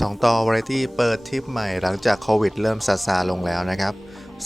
สองต่อวาไรตี้เปิดทริปใหม่หลังจากโควิดเริ่มซาซาลงแล้วนะครับ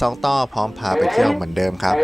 สองต่อพร้อมพาไปเที่ยวเหมือนเดิมครับ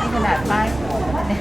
นี่ขนาดป้ายเนี่ย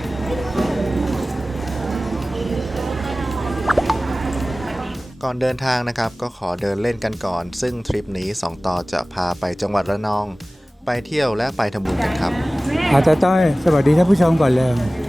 ก่อนเดินทางนะครับก็ขอเดินเล่นกันก่อน ซึ่งทริปนี้ 2 ต่อจะพาไปจังหวัดระนอง ไปเที่ยวและไปทำบุญกันครับอาจารย์ต้อยสวัสดีท่านผู้ชมก่อนเลย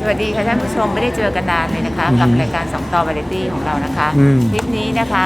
สวัสดีค่ะท่านผู้ชมไม่ได้เจอกันนานเลยนะคะอืมกับรายการสองต่อวาไรตี้ของเรานะคะอืมทริปนี้นะคะ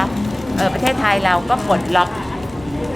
เออประเทศไทยเราก็ปลดล็อก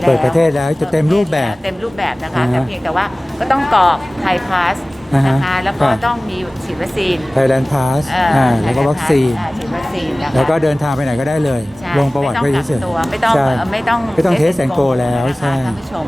แล้วเปิดประเทศแล้วจะเต็มรูปแบบ เต็มรูปแบบนะคะ อ่าฮะแต่เพียงแต่ว่าก็ต้องกรอกไทยพาสอ่าฮะนะคะแล้วก็ครับ ต้องมีฉีดวัคซีนไทยแลนด์พาสเอ่ออ่าแล้วก็วัคซีน อ่าฉีดวัคซีนนะคะ แล้วก็เดินทางไปไหนก็ได้เลย ใช่ลงประวัติไม่ไว้ต้องเฉกัยกตัวๆไม่ต้องใช่เอ่อไม่ต้องไม่ต้อง test test and go แล้วนะคะใช่ท่านผู้ชม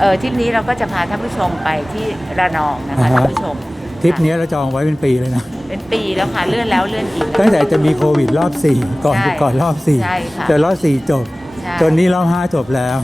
เออทริปนี้เราก็จะพาท่านผู้ชมไปที่ระนองนะคะอ่าฮะท่านผู้ชม ทริปนี้เราจองไว้เป็นปีเลยนะ เป็นปีแล้วค่ะเลื่อนแล้วเลื่อนอีก ตั้งแต่จะมีโควิดรอบ 4 ก่อนใช่ก่อนรอบใช่ค่ะ4แต่รอบ 4 จบ ใช่ จนนี้รอบ 5 จบแล้ว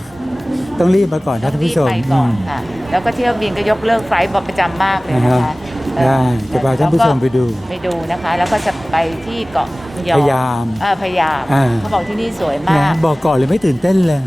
ต้องรีบมาก่อนนะท่านผู้ชมรีบไปก่อนค่ะ แล้วก็เที่ยวบินก็ยกเลิกไฟล์บอกประจำมากเลยนะนะครัคะบเออได้จะพาท่านผู้ชมไปดูไปดูนะคะ แล้วก็จะไปที่เกาะยอพะยามเออพะยามอ่า เขาบอกที่นี่สวยนะมากบอกก่อนเลยไม่ตื่นเต้นเลย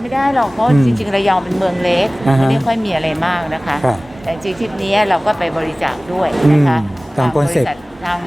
ไม่ได้หรอกเพราะอืมจริงๆระยองเป็นเมืองเล็กอ่าฮะไม่ได้ค่อยมีอะไรมากนะคะ ครับแต่จริงๆทริปนี้เราก็ไปบริจาคด้วยนะคะอืมตามคอนเซ็ปต์ทางบริษัททาง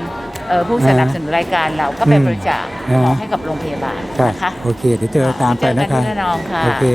เอ่อผู้สนับสนุนรายการเราก็ไปอืมบริจาคอ่าของให้กับโรงพยาบาลครับนะคะ โอเค เดี๋ยวเจอตามไปนะเจอกัคะที่ระนองค่ะ โอเค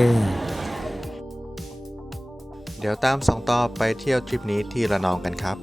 เดี๋ยวตามสองต่อไปเที่ยวทริปนี้ที่ระนองกันครับ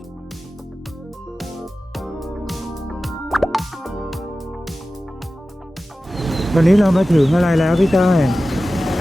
ตอนนี้เรามาถึงอะไรแล้วพี่ต้อย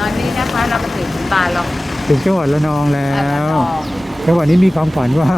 ตอนนี้นะคะเรามาถึงบาร์ล็อกถึงจังหวัดระนองแล้ระนวองจังหวัดนี้มีความฝันว่า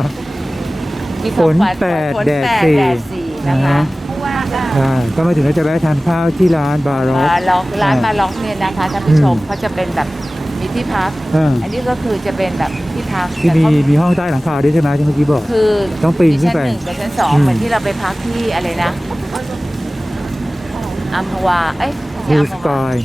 มีความฝนฝัแปดฝนแดดปสี่สี่นะคะอ่าฮะผู้ว่าค่ะอ่าก็มาถึงแล้วจะแวะทานข้าวที่ร้านบาร์ร็อกบาร์ล็อกร้านอ่าบาร์ล็อกเนี่ยนะคะท่านผู้ชมอืมเขาจะเป็นแบบมีที่พักอ่าอันนี้ก็คือจะเป็นแบบที่พักที่มีแต่เขามีห้องใต้หลังคาด้วยใช่ไหมที่เมื่อกี้บอก คือต้องปีนขึ้นชั้นไปหนึ่งกับชั้นสองอืมเหมือนที่เราไปพักที่อะไรนะอัมพวา เอ้ยบูไม่สใช่กาย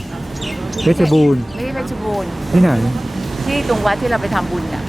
เพชรบูรณ์ไม่ใช่เพชรบูรณ์ที่ไหน ที่ตรงวัดที่เราไปทำบุญอะ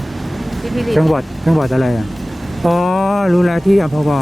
ที่พี่ลินจังหวัดจังหวัดอะไรอะอ๋อรู้แล้วที่อัมพวา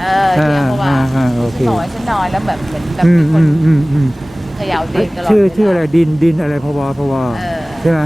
เออที่อัมพวาอ่าอ่าโอเคที่บอกว่าฉันนอนแล้วแบบเหมือนแบบอืมีมคอืนมอืมอืมเขย่าเตีเอ้ยยงตลอดชื่อเวลาชื่ออะไรดินดินอะไรพวาพวาเออ ใช่ไหม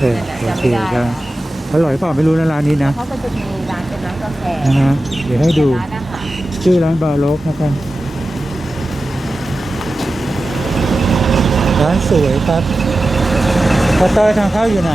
เออนั่นแหละโอเคจำไม่ได้ครับอร่อยเปล่าไม่รู้นะร้านนี้นะเขาก็จะมีร้านเป็นร้านกาแฟนะฮะเดี๋ยวให้ดูร้านอาหารชื่อร้านบาร์ล็อกนะครับ ร้านสวยครับพอเตอร์ทางเข้าอยู่ไหน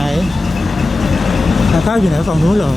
ทางเข้าอยู่ไหนฝั่งนู้นเหรอ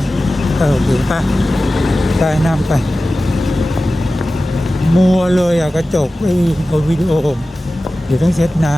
เออโอเคไปไปนำไป มัวเลยอะกระจกไอ้เอาวิดีโอเดี๋ยวต้องเช็ดน้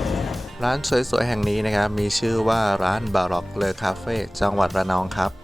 ำร้านสวยๆ แห่งนี้นะครับ มีชื่อว่าร้านบาร็อกเลอคาเฟ่จังหวัดระนองครับ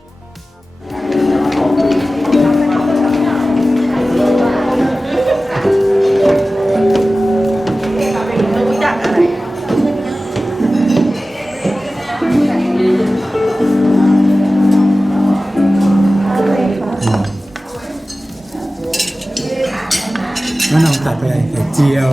ำแล้วน้องตัดไปอะไรไข่เจียว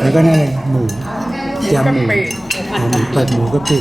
แล้วก็นั่นเลยหมูยำหมูอ๋อหมูตัดหมูกะปิ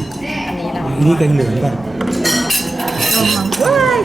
อันนี้เราอันนี้แกงเหลืองป่ะ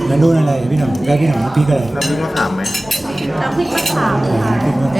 แล้วนู่นอะไรพี่หน่องแล้วพี่หน่องน้ำพริกอะไรน้ำพริกมะขามไหมน้ำพริกมะขาม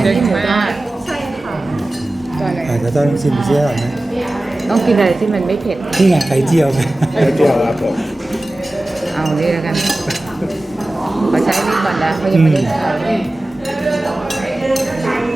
เป็นที่หมูทอดอาจจะต้องชิมเสียหน่อยนะต้องกินอะไรที่มันไม่เผ็ดนี่ไงไข่เจียวไงไข่เจียวครับผมเอานี่แล้วกันขอใช้นี่ก่อนนะเขายังไม่ได้ใช้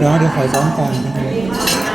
ร้องเดี๋ยวขอซ้อมจานนะครับ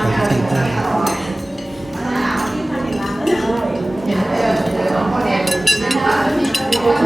ขอซ้อมจาน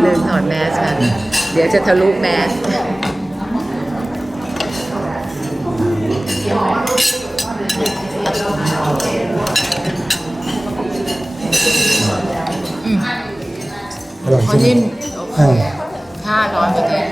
ลืมถอดแมสค่ะ เดี๋ยวจะทะลุแมสอร่อยเขาใช่ไหมนิ่มอ่าห้าร้อยเปอร์เซ็นต์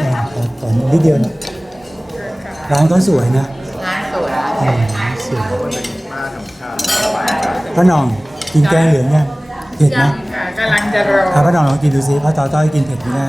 อ่าขอขอนิดเดียวนะ ร้านก็สวยนะร้านสวยอืมสวยป้าหน่องกินแกงเหลืองเนี่ยเผ็ดนะกำลังจะรอถ้าป้าหน่องลองกินดูซิเพราะต่อต้อยกินเผ็ดไม่ได้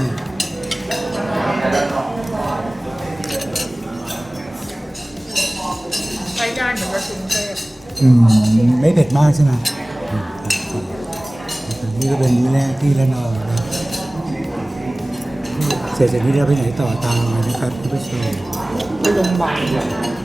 ใช้ได้เหมือนกับกรุงเทพอืมไม่เผ็ดมากใช่ไหมอืมโอเคนี่ก็เป็นมื้อแรกที่ละนองนะเสร็จ เสร็จจากนี้เราไปไหนต่อตามมานะครับคุณผู้ชมไปโรงพยาบาล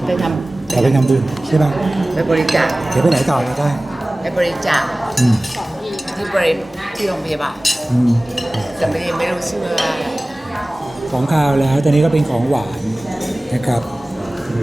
ไปทำเราไปทำบุญใช่ป่ะไปบริจาคเดี๋ยวไปไหนต่อเราได้ไปบริจาคอืมที่บริที่โรงพยาบาลอืมแต่ไม่ได้ไม่รู้ชื่ออะไรของคาวแล้วตอนนี้ก็เป็นของหวานนะครับ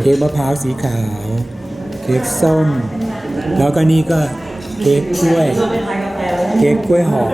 เค้กมะพร้าวสีขาว เค้กส้ม แล้วก็นี่ก็เค้กกล้วย เค้กกล้วยหอม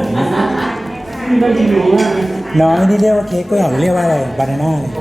น้องนี่เรียกว่าเค้กกล้วยหอมหรือเรียกว่าอะไรบานาน่าเลย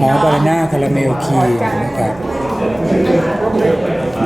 อ๋อบานาน่าคาราเมลครีมนะครับ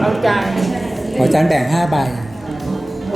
เอาจานขอจานแบ่ง5ใบ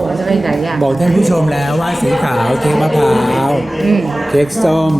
มันจะเป็นหลายอย่างบอกท่านผู้ชมแล้วว่าสีขาวเค้กมะพร้าวอืมเค้กส้ม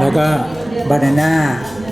แล้วก็บานาน่า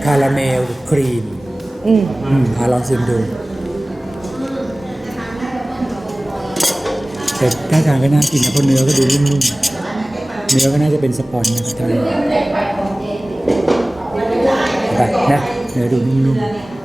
คาราเมลครีมอืมอืมอะลองชิมดูแต่ท่าทางก็น่ากินนะเพราะเนื้อก็ดูนุ่มๆ เนื้อก็น่าจะเป็นสปอนนะครับท่านแบบนะเนื้อดูนุ่มๆ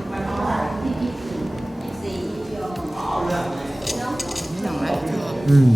อืม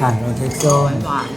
ผ่านเรเท็กโซนหวาน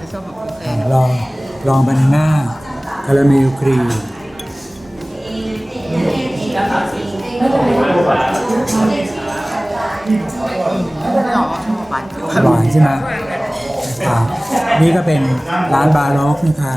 จะชอบของคุณแฟอะนลองลองบานาน่าคาราเมลครีม หวานเขียวหวานใช่ไหมอ่านี่ก็เป็นร้านบาร์ล็อกนะคะ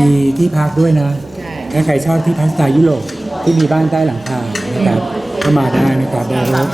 มีที่พักด้วยนะใช่ถ้าใครชอบที่พักสไตล์ยุโรปที่มีบ้านใต้หลังคานะครับก็มาได้นะครับบาร์ล็อก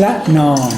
และนอน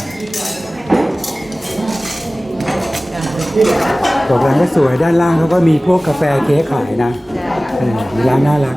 ตกร้านก็สวยด้านล่างเขาก็มีพวกกาแฟเค้กขายนะร้านน่ารัก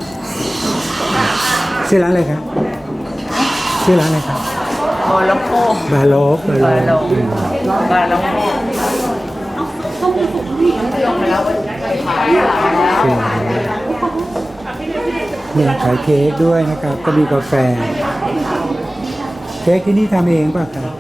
ชื่อร้านอะไรครับชื่อร้านอะไรครับโอโลโก้บาร์ล็อกบาร์บาล็โลอกอืมบาโลโก้ลงไปแล้วขายสวยเนี่ยขายเค้กด้วยนะครับ ก็มีกาแฟ เค้กที่นี่ทำเองป่ะครับ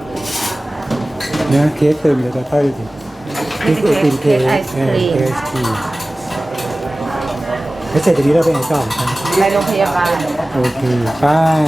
เนื้อเค้กเติมเลยก็ต้อยดิเค้กไอติมเค้กเออเค้กไอศครีมแล้ว เสร็จจากนี้เราไปไหนต่อครับไปโรงพยาบาลโอเคไป้าย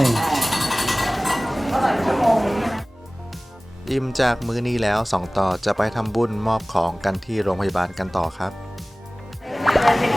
อิ่มจากมื้อนี้แล้วสองต่อจะไปทำบุญมอบของกันที่โรงพยาบาลกันต่อครับ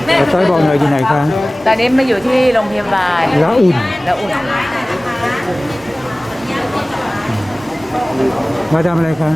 แล้วต้อยบอกหน่อยอยู่ไหนคะตอนนี้มาอยู่ที่โรงพยาบาลละอุ่นแล้วอุ่น มาทำอะไรคะ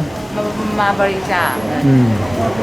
มาบริจาคอืม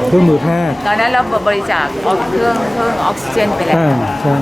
เครื่องมือแพทย์ตอนนั้นเราบริจาคออกเครื่องเครื่องออกซิเจนไปแล้ว อ่าใช่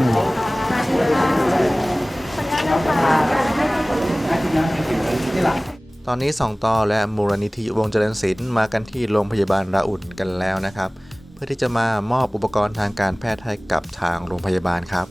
ตอนนี้สองต่อและมูลนิธิวงเจริญศิลป์มากันที่โรงพยาบาลระอุ่นกันแล้วนะครับ เพื่อที่จะมามอบอุปกรณ์ทางการแพทย์ให้กับทางโรงพยาบาลครับ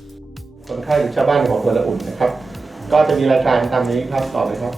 คนไข้หรือชาวบ้านของตัวละอุ่นนะครับ ก็จะมีรายการตามนี้ครับต่อเลยครับ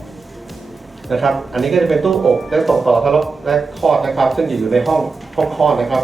นะครับ อันนี้ก็จะเป็นตู้อกและส่งต่อทารกและคลอดนะครับ ซึ่งอยู่ในห้องห้องคลอดนะครับ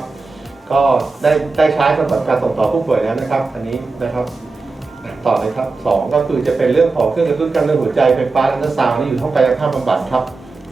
ก็ได้ได้ใช้สำหรับการส่งต่อผู้ป่วยแล้วนะครับ อันนี้นะครับต่อเลยครับสองก็คือจะเป็นเรื่องของเครื่องกระตุ้นการเต้นหัวใจไฟฟ้าอัลตราซาวนี่อยู่ห้องกายภาพบำบัดครับ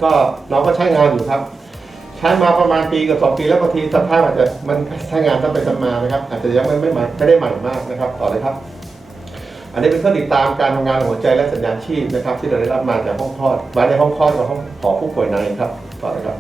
ก็น้องก็ใช้งานอยู่ครับ ใช้มาประมาณปีกับสองปีแล้วบางทีสภาพอาจจะมันใช้งานซ้ำไปซ้ำมานะครับ อาจจะยังไม่ไม่ใหม่ไม่ได้ใหม่มากนะครับ ต่อเลยครับ อันนี้เป็นเครื่องติดตามการทำงานของหัวใจและสัญญาณชีพนะครับ ที่เราได้รับมาจากห้องคลอดไว้ในห้องคลอดกับห้องของผู้ป่วยในครับต่อเลยครับ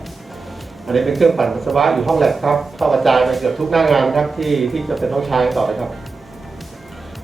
อันนี้เป็นเครื่องปั่นปัสสาวะอยู่ห้องแลบครับเข้ากระจายไปเกือบทุกหน้างานครับที่ที่จะเป็นต้องใช้ต่อเลยครับ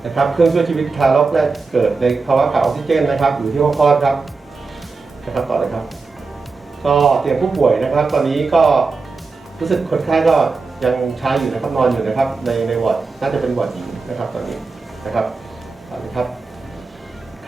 นะครับเครื่องช่วยชีวิตทารกแรกเกิดในภาวะขาดออกซิเจนนะครับอยู่ที่ห้องคลอดครับนะครับต่อเลยครับ ก็เตียงผู้ป่วยนะครับ ตอนนี้ก็รู้สึกคนไข้ก็ยังใช้อยู่นะครับนอนอยู่นะครับ ในในวอร์ดน่าจะเป็นวอร์ดหญิงนะครับ ตอนนี้นะครับ ครับ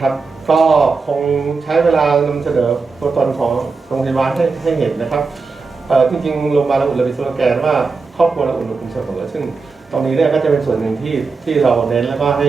ครับ ก็คงใช้เวลานำเสนอตัวตนของโรงพยาบาลให้ให้เห็นนะครับจริงๆโรงพยาบาลราอุ่นเรามีสโลแกนว่าครอบครัวเราอุ่นอบอุ่นเสมอซึ่งตรงนี้เนี่ยก็จะเป็นส่วนหนึ่งที่ที่เราเน้นแล้วก็ให้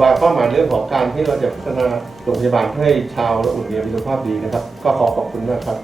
วางเป้าหมายเรื่องของการที่เราจะพัฒนาโรงพยาบาลเพื่อให้ชาวราอุ่นเนี่ยมีสุขภาพดีนะครับ ก็ขอขอบคุณมากครับ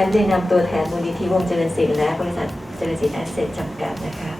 ฉันได้นำตัวแทนมูลนิธิวงเจริญศิลป์และบริษัทเจริญศิลป์แอสเซทจำกัดนะคะ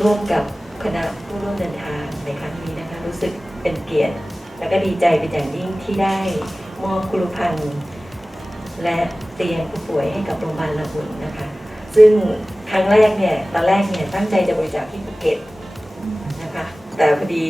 ร่วมกับคณะผู้ร่วมเดินทางในครั้งนี้นะคะ รู้สึกเป็นเกียรติ และก็ดีใจเป็นอย่างยิ่งที่ได้มอบกรุพันธ์และเตียงผู้ป่วยให้กับโรงพยาบาลละอุ่นนะคะ ซึ่งครั้งแรกเนี่ยตอนแรกเนี่ยตั้งใจจะบริจาคที่ภูเก็ตนะคะ แต่พอดี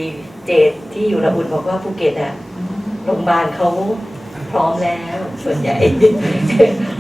เจดที่อยู่ระบุนบอกว่าภูเก็ตอะโรงพยาบาลเขา พร้อมแล้วส่วนใหญ่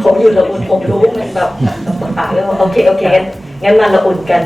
ผมอยู่ระบุนผมรู้มันแบบปากเลยว่าโอเคโอเคงั้นงั้นมาระอุ่นกัน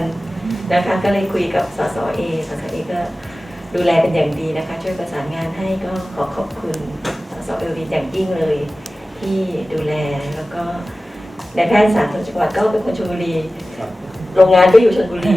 นะคะ ก็เลยคุยกับสสเอสสเอก็ดูแลเป็นอย่างดีนะคะ ช่วยประสานงานให้ก็ขอขอบคุณสสเอลวินอย่างยิ่งเลย ที่ดูแลแล้วก็ในแพทย์สาธารณสุขจังหวัดก็เป็นคนชลบุรีโรงงานก็อยู่ชลบุรี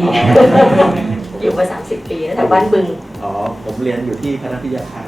อยู่มา 30 ปีแล้วแต่บ้านบึง อ๋อ ผมเรียนอยู่ที่คณะพิทยาคาร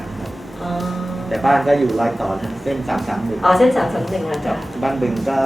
ครับอ๋อ แต่บ้านก็อยู่รอยต่อทางเส้นสามสามหนึ่งอ๋อเส้นสามสามหนึ่งอะครัจ้ะบบ้านบึงก็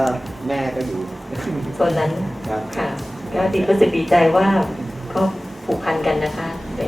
แม่ก็อยู่โซนนั้นครับ ค่ะก็ดีรู้สึกดีใจว่าก็ผูกพันกันนะคะใน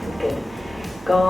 วันเกิดก็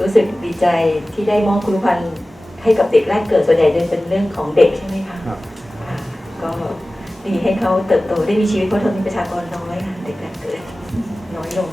รู้สึกดีใจที่ได้มอบคุณพันธ์ให้กับเด็กแรกเกิดส่วนใหญ่จะเป็นเรื่องของเด็กใช่ไหมคะครับ ค่ะก็ดีให้เขาเติบโตได้มีชีวิตเพราะทนมีประชากรน้อยค่ะเด็กแรกเกิด น้อยลง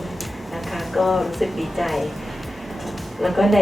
นะคะก็รู้สึกดีใจ แล้วก็ใน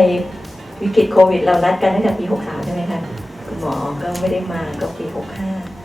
วิกฤตโควิด เรานัดกันตั้งแต่ปี 63 ใช่ไหมคะคุณหมอก็ไม่ได้มาก็ปี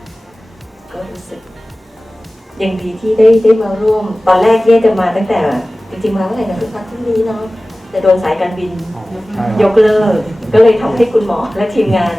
65 ก็รู้สึกยังดีที่ได้ได้มาร่วม ตอนแรกเนี่ยจะมาตั้งแต่จริงๆมาเมื่อไหร่นะคือพักที่นี้เนาะแต่โดนสายการบินยกเลิก ก็เลยทำให้คุณหมอและทีมงาน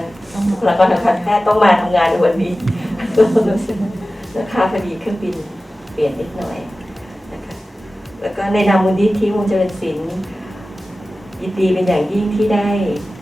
บุคลากรทางการแพทย์ต้องมาทำงานในวันนี้ก็รู้สึกนะคะพอดีเครื่องบินเปลี่ยนนิดหน่อยนะคะแล้วก็ในนามมูลนิธิวงเจริญศิลป์ ยินดีเป็นอย่างยิ่งที่ได้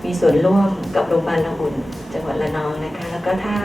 มีส่วนร่วมกับโรงพยาบาลละอุ่นจังหวัดระนองนะคะ แล้วก็ถ้า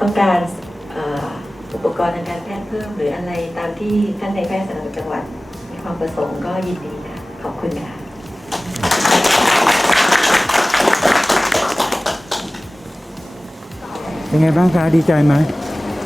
ต้องการเอ่ออุปกรณ์ทางการแพทย์เพิ่ม หรืออะไรตามที่ท่านในายแพทย์สาธารณสุขจังหวัด มีความประสงค์ก็ยินดีค่ะ ขอบคุณค่ะ เป็นไงบ้างคะ ดีใจไหม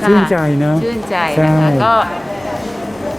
ค่ะชื่นใจเนอะ ชื่นใจใช่นะคะก็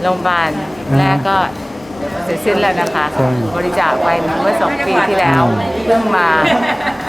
โรงพยาบาลอ่าแรกก็ เสร็จสิ้นแล้วนะคะ ใช่บริจาคไปเมื่อสองปีที่แล้วเพิ่งมา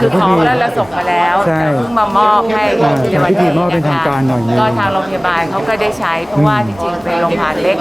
คือของแล้วเราส่งมาแล้วใช่แต่เพิ่งมามอบให้อ่าในวันพิธีนี้มอบเป็นนะคะทางการหน่อยนึงก็ทางโรงพยาบาลเขาก็ได้ใช้เพราะว่าจริงๆเป็นโรงพยาบาลเล็ก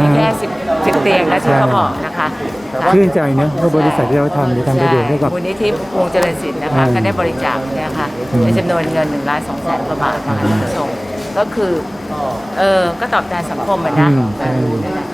มีแค่สิบสิบเตียงนะที่เขาบอกนะคะค่ะ ชื่นใจเนอะว่าบริษัทที่เราทำเนี่ยทำประโยชน์ให้กับ มูลนิธิวงเจริญศิลป์นะคะ อืมก็ได้บริจาคเนี่ยค่ะอืมในจำนวนเงิน1นึ่งล้านสองแสนกว่าบาทมาให้ท่านผู้ชม ก็คือ เออก็ตอบแทนสังคมอะนะอืมใช่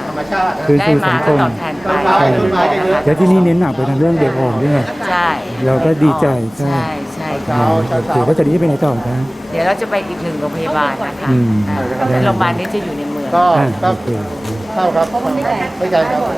ธรรมชาติ คืนได้สู่มาสังคก็มตอบแทนไปใช่ นะคะแล้วที่นี่เน้นหนักไปทางเรื่องเด็กอ่อนด้วยไง ใช่เราก็ดีใจใช่ ใช่ใช่ค่ะอ่าโอเคแล้วจากนี้ไปไหนต่อคะ เดี๋ยวเราจะไปอีกหนึ่งโรงพยาบาลนะคะอืม อ่าได้โรงพยาบาลนี้จะอยู่ในเมือง ก็อ่าก็โอเคเท่าครับไม่ไกลครับผม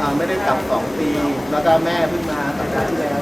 อ่าไม่ได้กลับสองปี แล้วก็แม่เพิ่งมาสัปดาห์ที่แล้ว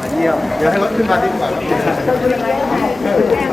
มาเยี่ยมเดี๋ยวให้รถขึ้นมาดีกว่าครับ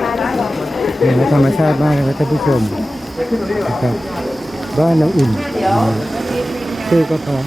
เห็นแล้วธรรมชาติมากเลยนะท่านผู้ชมนะครับบ้านเราอุ่นนะชื่อก็เพราะ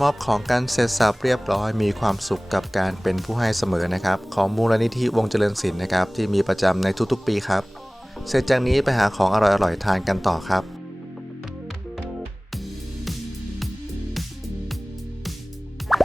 มอบของกันเสร็จสับเรียบร้อยมีความสุขกับการเป็นผู้ให้เสมอนะครับ ของมูลนิธิวงเจริญศิลป์นะครับ ที่มีประจำในทุกๆปีครับ เสร็จจากนี้ไปหาของอร่อยๆทานกันต่อครับ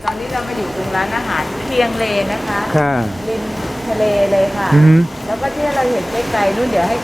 ตอนนี้เรามาอยู่ตรงร้านอาหารเคียงเลนะคะค่ะ ริมทะเลเลยค่ะ อืมแล้วก็ที่เราเห็นไกลๆนู่นเดี๋ยวให้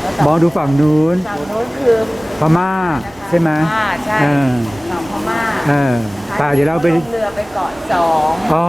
เราต่มองดูฝั่งนู้นฝั่งนู้นคือพม่าใช่ไหมพม่าใช่เออฝั่งพม่าเออป่าเดี๋ยวเราไปลงเรือไปเกาะสองอ๋อ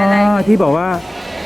อะไรที่บอกว่า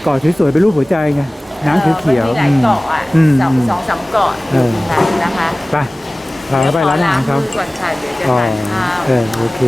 เกาะสวยๆเป็นรูปหัวใจไง น้ำเขียวมันมีหลายเกาะอะอืมสองอืมสองสามเกาะอเอยู่อตรงนั้นนะคะไปเราไปร้านอาหารครับเดี๋ยวขอล้งมือก่อนค่ะเดี๋ยวจะอ๋อทานข้าวเออโอเค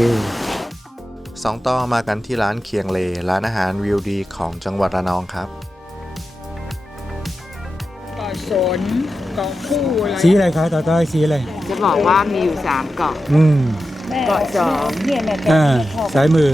สองต่อมากันที่ร้านเคียงเล ร้านอาหารวิวดีของจังหวัดระนองครับเกาะสนเกาะคู่อะไรชี้อะไรคะต่อต้อยชี้อะไร จะบอกว่ามีอยู่สามเกาะอืมเกาะสองอ่าซ้ายมือ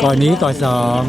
เก่อนนี้เก่อสอง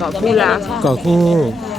เกาะคู่รักเก่อคู่เ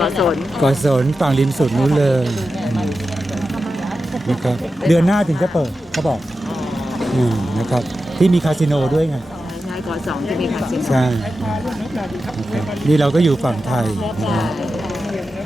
กาะสนเก่อสนฝั่งริมสุดนู้นเลยอืมนะครับเดือนหน้าถึงจะเปิดเขาบอกอืมนะครับที่มีคาสิโนด้วยไงใช่เกาะสองที่มีคาสิโนใช่นะครับนี่เราก็อยู่ฝั่งไทยนะครับ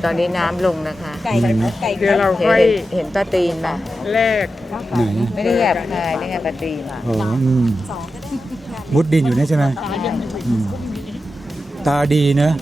ตอนนี้น้ำลงนะคะอืมเดี๋ยวเราเห็นค่อยเห็นเห็นปลาตีนไหมแลกไหนไม่ได้แยบคายนี่ไงปลาตีนอ๋ออืมมุดดินอยู่เนี่ยใช่ไหมอืมตาดีเนอะ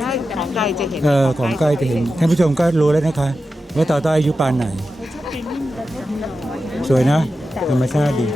ถ้าของไกลจะเห็นเออของใกล้จะเห็นท่านผู้ชมก็รู้แล้วนะคะ ว่าต่อต้อยอายุปานไหน สวยนะ ธรรมชาติดี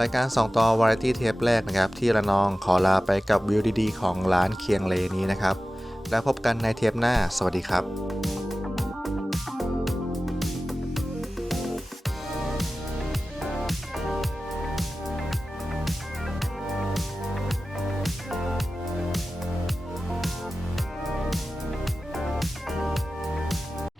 รายการ 2 ต่อวาไรตี้เทปแรกนะครับ ที่ระนองขอลาไปกับวิวดีๆ ของร้านเคียงเลนี้นะครับ แล้วพบกันในเทปหน้า สวัสดีครับ